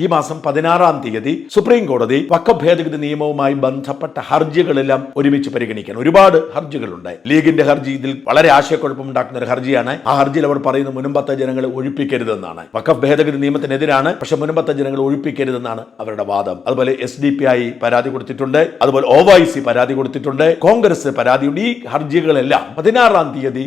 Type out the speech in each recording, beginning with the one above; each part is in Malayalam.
ഈ മാസം പതിനാറാം തീയതി സുപ്രീം കോടതി വക്ക ഭേദഗതി നിയമവുമായി ബന്ധപ്പെട്ട ഹർജികളെല്ലാം ഒരുമിച്ച് പരിഗണിക്കാൻ ഒരുപാട് ഹർജികളുണ്ട്. ലീഗിന്റെ ഹർജി ഇതിൽ വളരെ ആശയക്കുഴപ്പമുണ്ടാക്കുന്ന ഒരു ഹർജിയാണ്. ആ ഹർജിയിൽ അവർ പറയുന്ന മുൻപത്തെ ജനങ്ങളെ ഒഴിപ്പിക്കരുതെന്നാണ്. വക്കഫ് ഭേദഗതി നിയമത്തിനെതിരാണ് പക്ഷെ മുൻപത്തെ ജനങ്ങളെ ഒഴിപ്പിക്കരുതെന്നാണ് അവരുടെ വാദം. അതുപോലെ എസ് ഡി പി പരാതി കൊടുത്തിട്ടുണ്ട് അതുപോലെ ഒ വൈ സി പരാതി കൊടുത്തിട്ടുണ്ട് കോൺഗ്രസ് പരാതിയുണ്ട്. ഈ ഹർജികളെല്ലാം പതിനാറാം തീയതി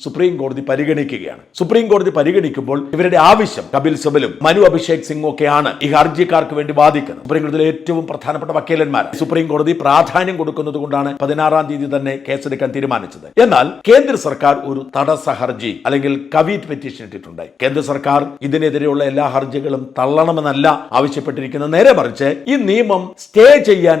സുപ്രീം കോടതി പരിഗണിക്കുകയാണ്. സുപ്രീം കോടതി പരിഗണിക്കുമ്പോൾ ഇവരുടെ ആവശ്യം കപിൽ സിബലും മനു അഭിഷേക് സിംഗും ഒക്കെയാണ് ഈ ഹർജിക്കാർക്ക് വേണ്ടി വാദിക്കുന്നത് സുപ്രീം കോടതിയിലെ ഏറ്റവും പ്രധാനപ്പെട്ട വക്കീലന്മാർ. സുപ്രീം കോടതി പ്രാധാന്യം കൊടുക്കുന്നത് കൊണ്ടാണ് പതിനാറാം തീയതി തന്നെ കേസെടുക്കാൻ തീരുമാനിച്ചത്. എന്നാൽ കേന്ദ്ര സർക്കാർ ഒരു തടസ്സ ഹർജി അല്ലെങ്കിൽ കവിറ്റ് പെറ്റീഷൻ ഇട്ടിട്ടുണ്ട്. കേന്ദ്ര സർക്കാർ ഇതിനെതിരെയുള്ള എല്ലാ ഹർജികളും തള്ളണമെന്നല്ല ആവശ്യപ്പെട്ടിരിക്കുന്നത്. നേരെ മറിച്ച് ഈ നിയമം സ്റ്റേ ചെയ്യാൻ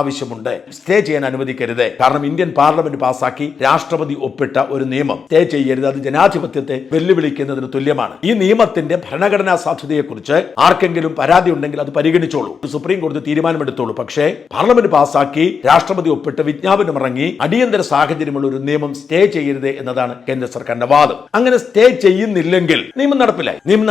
ആവശ്യമുണ്ട്. സ്റ്റേ ചെയ്യാൻ അനുവദിക്കരുത്. കാരണം ഇന്ത്യൻ പാർലമെന്റ് പാസാക്കി രാഷ്ട്രപതി ഒപ്പിട്ട ഒരു നിയമം. സ്റ്റേ ചെയ്യരുത്. അത് ജനാധിപത്യത്തെ വെല്ലുവിളിക്കുന്നതിന് തുല്യമാണ്. ഈ നിയമത്തിന്റെ ഭരണഘടനാ സാധ്യതയെക്കുറിച്ച് ആർക്കെങ്കിലും പരാതി ഉണ്ടെങ്കിൽ അത് പരിഗണിച്ചോളൂ. സുപ്രീം കോടതി തീരുമാനമെടുത്തോളൂ. പക്ഷേ പാർലമെന്റ് പാസാക്കി രാഷ്ട്രപതി ഒപ്പിട്ട് വിജ്ഞാപനം ഇറങ്ങി അടിയന്തര സാഹചര്യമുള്ള ഒരു നിയമം സ്റ്റേ ചെയ്യരുത് എന്നതാണ് കേന്ദ്ര സർക്കാരിന്റെ വാദം. അങ്ങനെ സ്റ്റേ ചെയ്യുന്നില്ലെങ്കിൽ നിയമം നടപ്പിലായി. നിയമം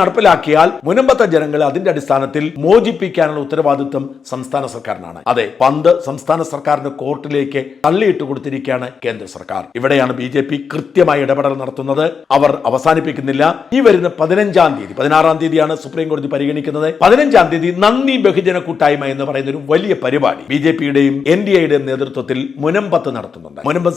നടപ്പിലാക്കിയാൽ മുനമ്പത്തെ ജനങ്ങളെ അതിന്റെ അടിസ്ഥാനത്തിൽ മോചിപ്പിക്കാനുള്ള ഉത്തരവാദിത്വം സംസ്ഥാന സർക്കാരിനാണ്. അതെ പന്ത് സംസ്ഥാന സർക്കാരിന്റെ കോർട്ടിലേക്ക് തള്ളിയിട്ട് കൊടുത്തിരിക്കുകയാണ് കേന്ദ്ര സർക്കാർ. ഇവിടെയാണ് ബി ജെ പി കൃത്യമായി ഇടപെടൽ നടത്തുന്നത്. അവർ അവസാനിപ്പിക്കുന്നില്ല. ഈ വരുന്ന പതിനഞ്ചാം തീയതി പതിനാറാം തീയതിയാണ് സുപ്രീം കോടതി പരിഗണിക്കുന്നത്. പതിനഞ്ചാം തീയതി നന്ദി ബഹുജന കൂട്ടായ്മ എന്ന് പറയുന്ന ഒരു വലിയ പരിപാടി. ബി ജെ പിയുടെയും എൻ ഡി എയുടെയും നേതൃത്വത്തിൽ മുനമ്പത്ത് നടത്തുന്നുണ്ട്. മുനമ്പം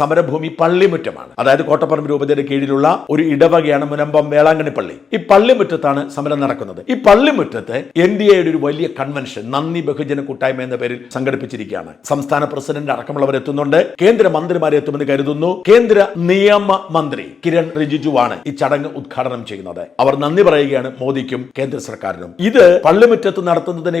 സമരഭൂമി പള്ളിമുറ്റമാണ്. അതായത് കോട്ടപ്പറമ്പ് രൂപതയുടെ കീഴിലുള്ള ഒരു ഇടവകയാണ് മുനമ്പം വേളാങ്കണ്ണി പള്ളി ഈ പള്ളിമുറ്റത്താണ് സമരം നടക്കുന്നത്. ഈ പള്ളിമുറ്റത്ത് എൻ ഡി എയുടെ ഒരു വലിയ കൺവെൻഷൻ നന്ദി ബഹുജന കൂട്ടായ്മ എന്ന പേരിൽ സംഘടിപ്പിച്ചിരിക്കുകയാണ്. സംസ്ഥാന പ്രസിഡന്റ് അടക്കമുള്ളവർ എത്തുന്നുണ്ട്. കേന്ദ്ര മന്ത്രിമാരെ എത്തുമെന്ന് കരുതുന്നു. കേന്ദ്ര നിയമ മന്ത്രി കിരൺ റിജിജുവാണ് ഈ ചടങ്ങ് ഉദ്ഘാടനം ചെയ്യുന്നത്. അവർ നന്ദി പറയുകയാണ് മോദിക്കും കേന്ദ്ര സർക്കാരിനും. ഇത് പള്ളിമുറ്റത്ത് നടത്തുന്നതിനെ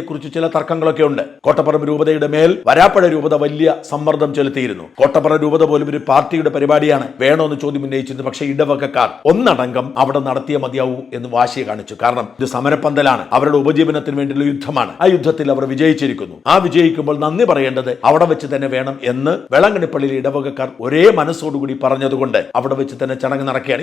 കുറിച്ച് ചില തർക്കങ്ങളൊക്കെ ഉണ്ട്. കോട്ടപ്പുറം രൂപതയുടെ മേൽ വരാപ്പഴ രൂപത വലിയ സമ്മർദ്ദം ചെലുത്തിയിരുന്നു. കോട്ടപ്പുറം രൂപത പോലും ഒരു പാർട്ടിയുടെ പരിപാടിയാണ്. വേണോ എന്ന് ചോദ്യം ഉന്നയിച്ചിരുന്നു. പക്ഷേ ഇടവകക്കാർ ഒന്നടങ്കം അവിടെ നടത്തിയ മതിയാവൂ എന്ന് വാശി കാണിച്ചു. കാരണം ഇത് സമരപ്പന്തലാണ്. അവരുടെ ഉപജീവനത്തിന് വേണ്ടിയുള്ള യുദ്ധമാണ്. ആ യുദ്ധത്തിൽ അവർ വിജയിച്ചിരിക്കുന്നു. ആ വിജയിക്കുമ്പോൾ നന്ദി പറയേണ്ടത് അവിടെ വെച്ച് തന്നെ വേണം എന്ന് വെളങ്ങണിപ്പള്ളിയിലെ ഇടവകക്കാർ ഒരേ മനസ്സോടുകൂടി പറഞ്ഞതുകൊണ്ട് അവിടെ വെച്ച് തന്നെ ചടങ്ങ് നടക്കുകയാണ്.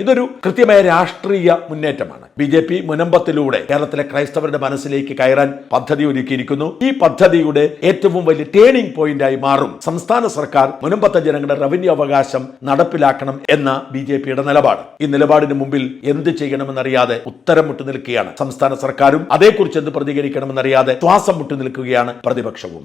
ഇതൊരു കൃത്യമായ രാഷ്ട്രീയ മുന്നേറ്റമാണ്. ബി ജെ പി മുനമ്പത്തിലൂടെ കേരളത്തിലെ ക്രൈസ്തവരുടെ മനസ്സിലേക്ക് കയറാൻ പദ്ധതി ഒരുക്കിയിരിക്കുന്നു. ഈ പദ്ധതിയുടെ ഏറ്റവും വലിയ ടേണിംഗ് പോയിന്റായി മാറും. സംസ്ഥാന സർക്കാർ മുനമ്പത്തെ ജനങ്ങളുടെ റവന്യൂ അവകാശം നടപ്പിലാക്കണം എന്ന ബി ജെ പിയുടെ നിലപാട്. ഈ നിലപാടിന് മുമ്പിൽ എന്ത് ചെയ്യണമെന്നറിയാതെ ഉത്തരം മുട്ടു നിൽക്കുകയാണ്. സംസ്ഥാന സർക്കാരും അതേക്കുറിച്ച് എന്ത് പ്രതികരിക്കണമെന്നറിയാതെ ശ്വാസം മുട്ടു നിൽക്കുകയാണ് പ്രതിപക്ഷവും.